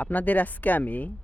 আপনাদের আজকে আমি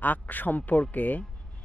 আখ সম্পর্কে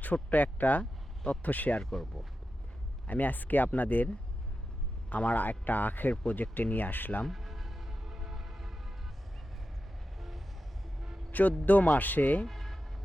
ছোট্ট একটা তথ্য শেয়ার করব। আমি আজকে আপনাদের আমার একটা আখের প্রজেক্টে নিয়ে আসলাম। চোদ্দ মাসে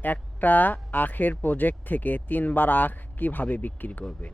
একটা আখের প্রজেক্ট থেকে তিনবার আখ কীভাবে বিক্রি করবেন?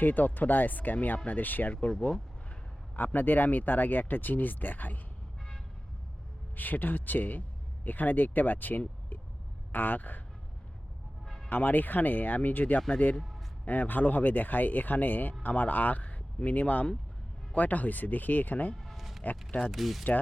সেই তথ্যটা আজকে আমি আপনাদের শেয়ার করব। আপনাদের আমি তার আগে একটা জিনিস দেখাই। সেটা হচ্ছে এখানে দেখতে পাচ্ছেন, আখ। আমার এখানে আমি যদি আপনাদের ভালোভাবে দেখাই, এখানে আমার আখ মিনিমাম কয়টা হয়েছে? দেখি এখানে। একটা, দুইটা,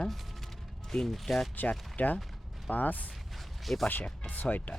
তিনটা, চারটা, পাঁচ, এ পাশে একটা, ছয়টা।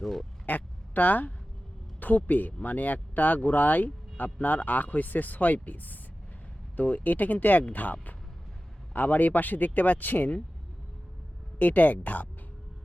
তো একটা থোপে মানে একটা গোড়ায় আপনার আখ হয়েছে ছয় পিস তো এটা কিন্তু এক ধাপ। আবার এই পাশে দেখতে পাচ্ছেন এটা এক ধাপ।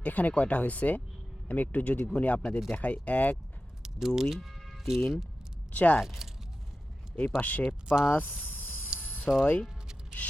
এখানে কয়টা হয়েছে? আমি একটু যদি গুণে আপনাদের দেখাই। এক দুই তিন চার। এই পাশে পাঁচ ছয়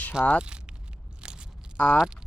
সাত আট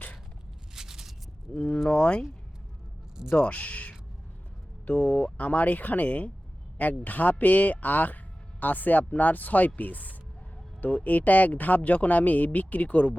নয় দশ। তো আমার এখানে এক ধাপে আখ আছে আপনার ছয় পিস তো এটা এক ধাপ যখন আমি বিক্রি করব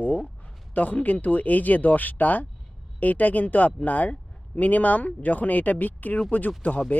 তখন কিন্তু এই যে দশটা এটা কিন্তু আপনার মিনিমাম যখন এটা বিক্রির উপযুক্ত হবে,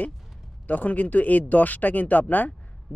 তখন কিন্তু এই দশটা কিন্তু আপনার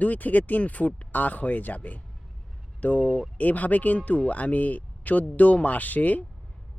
দুই থেকে তিন ফুট আখ হয়ে যাবে। তো এভাবে কিন্তু আমি চোদ্দ মাসে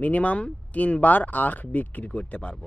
মিনিমাম তিনবার আখ বিক্রি করতে পারব।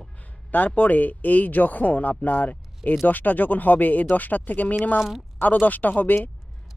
তারপরে এই যখন আপনার এই দশটা যখন হবে, এই দশটার থেকে মিনিমাম আরও দশটা হবে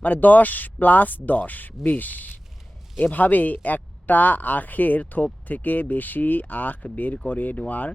মানে দশ প্লাস দশ, বিশ। এভাবে একটা আখের থোপ থেকে বেশি আখ বের করে নেওয়ার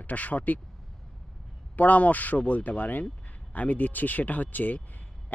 একটা সঠিক পরামর্শ বলতে পারেন, আমি দিচ্ছি সেটা হচ্ছে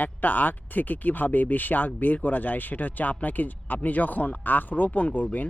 একটা আখ থেকে কীভাবে বেশি আখ বের করা যায় সেটা হচ্ছে আপনাকে আপনি যখন আখ রোপণ করবেন,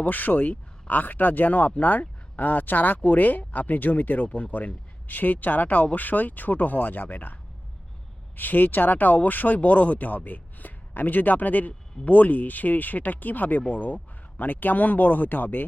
অবশ্যই আখটা যেন আপনার চারা করে আপনি জমিতে রোপণ করেন। সেই চারাটা অবশ্যই ছোট হওয়া যাবে না। সেই চারাটা অবশ্যই বড় হতে হবে। আমি যদি আপনাদের বলি সে, সেটা কীভাবে বড়? মানে কেমন বড় হতে হবে?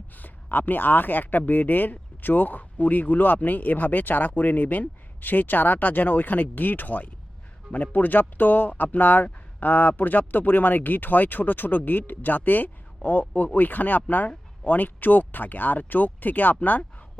আপনি আখ একটা বেডের চোখ কুড়িগুলো আপনি এভাবে চারা করে নেবেন, সেই চারাটা যেন ওইখানে গিট হয়। মানে পর্যাপ্ত আপনার পর্যাপ্ত পরিমাণে গিট হয়, ছোট ছোট গিট, যাতে ওইখানে আপনার অনেক চোখ থাকে। আর চোখ থেকে আপনার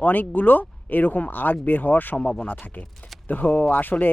অনেকগুলো এরকম আগ বের হওয়ার সম্ভাবনা থাকে। তো আসলে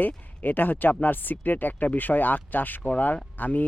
এটা হচ্ছে আপনার সিক্রেট একটা বিষয় আখ চাষ করার। আমি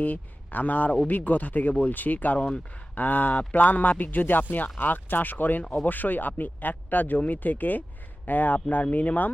আমার অভিজ্ঞতা থেকে বলছি কারণ আহ, প্ল্যান মাফিক যদি আপনি আখ চাষ করেন অবশ্যই আপনি একটা জমি থেকে আপনার মিনিমাম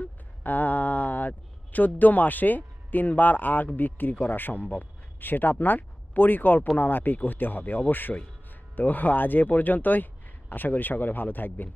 চোদ্দ মাসে তিনবার আখ বিক্রি করা সম্ভব। সেটা আপনার পরিকল্পনা মাফিক হতে হবে অবশ্যই। তো আজ এ পর্যন্তই। আশা করি সকলে ভালো থাকবেন।